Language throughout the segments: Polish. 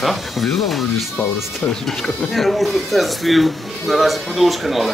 Co? Mówię, znowu będziesz spał, łóżko. Nie, no łóżko też zostawiłem na razie poduszkę, no ale...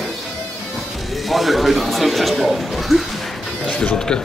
Może wejdę, to sobie prześpię. Świeżutkę?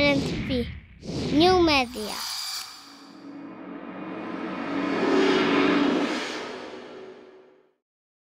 Parents P. New Media.